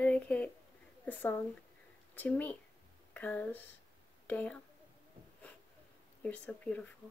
dedicate the song to me. Because, damn, you're so beautiful.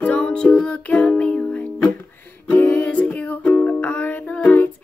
Don't you look at me right now. Is it you? Where are the lights?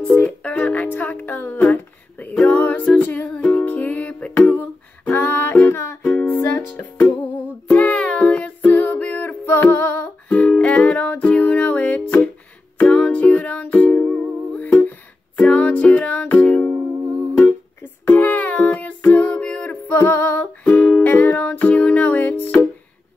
Can sit around and talk a lot. But you're so chill and you keep it cool. Ah, I am not such a fool. Damn, you're so beautiful. And don't you know it? Don't you, don't you? Don't you, don't you? Cause damn, you're so beautiful. And don't you know it?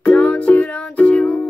Don't you, don't you?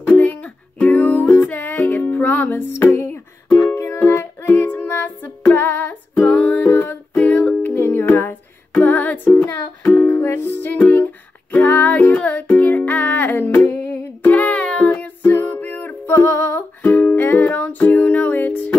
Something, you say it, promise me. Walking lightly to my surprise. Falling over the fear looking in your eyes. But now I'm questioning. I got you looking at me. Damn, you're so beautiful. And don't you know it?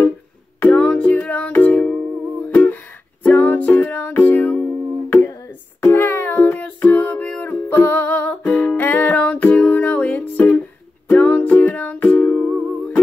Don't you.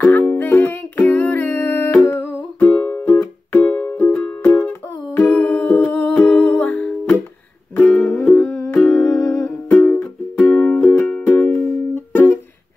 I think you do. Ooh. Mm.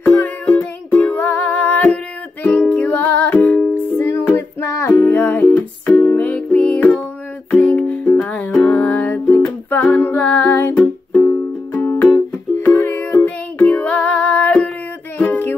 Who do you think you are? Who do you think you are? Listen with my eyes. You make me overthink my heart. Think I'm blind.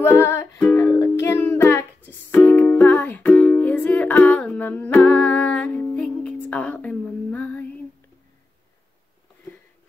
Are? Not looking back to say goodbye. Is it all in my mind? I think it's all in my mind.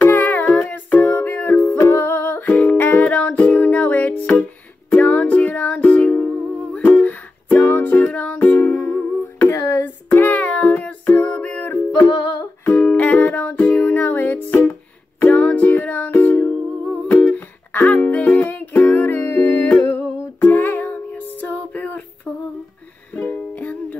Damn, you're so beautiful. And don't you know it? Don't you, don't you? Don't you, don't you? Cause damn, you're so beautiful. And don't you know it? Don't you, don't you? I think you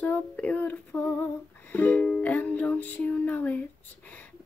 so beautiful. And don't you know it?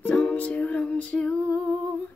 Don't you, don't you?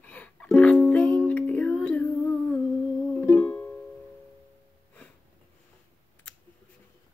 I think you do.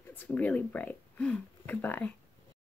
It's really bright. Hmm. Goodbye.